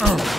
Oh.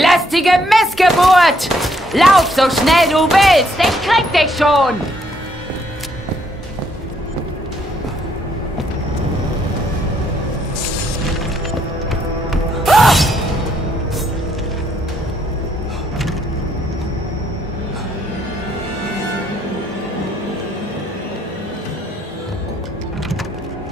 Lästige Missgeburt! Lauf so schnell du willst! Ich krieg dich schon!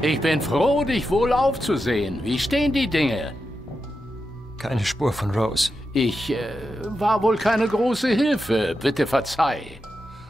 Ich bin froh, dich wohl aufzusehen. Wie stehen die Dinge? Keine Spur von Rose. Ich äh, war wohl keine große Hilfe, bitte verzeih.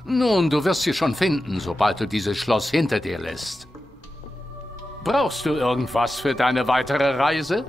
Nun, du wirst sie schon finden, sobald du dieses Schloss hinter dir lässt. Brauchst du irgendwas für deine weitere Reise?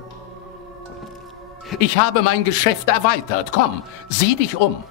Ich habe mein Geschäft erweitert. Komm, sieh dich um.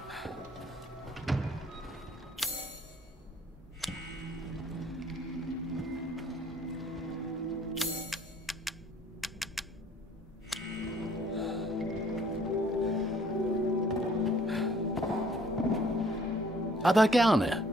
Aber gerne.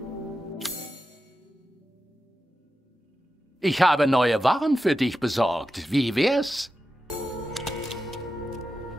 Ich habe neue Waren für dich besorgt. Wie wär's?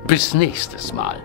Bis nächstes Mal.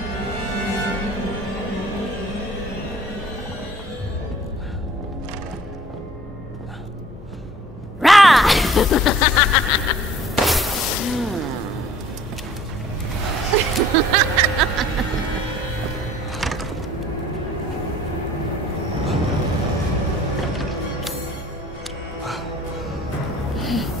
Okay.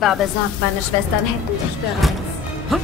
Ich war besorgt, meine Schwestern hätten dich bereits. Hm?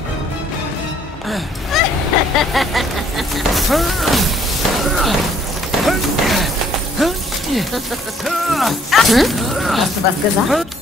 Hast du was gesagt?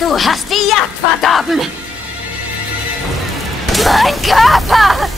Du hast die Jagd verdorben! Mein Körper!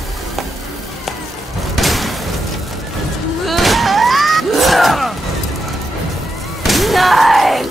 Nein!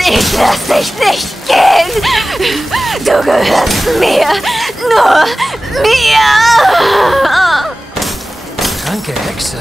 Ich lass dich nicht gehen! Du gehörst mir! Nur mir! Kranke Hexe.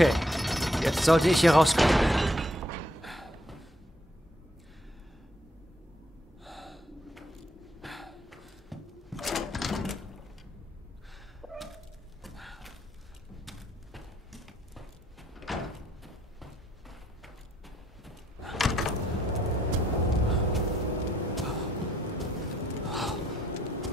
Okay, jetzt sollte ich hier rauskommen.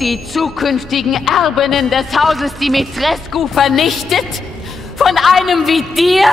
Die zukünftigen Erbinnen des Hauses Dimitrescu vernichtet? Von einem wie dir?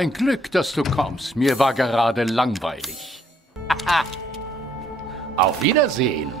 Ein Glück, dass du kommst. Mir war gerade langweilig. Auf Wiedersehen.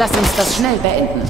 Lass uns das schnell beenden.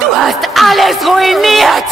Du hast alles ruiniert!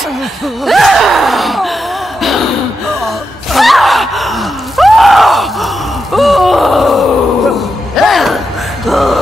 Fleischknochen!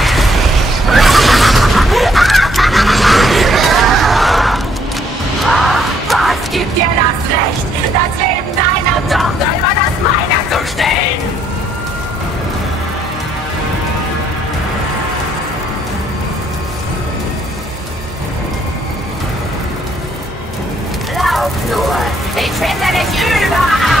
Ich finde dich überall!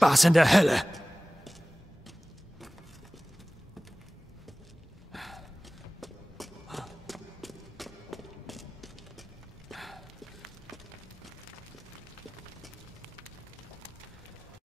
Spaß in der Hölle.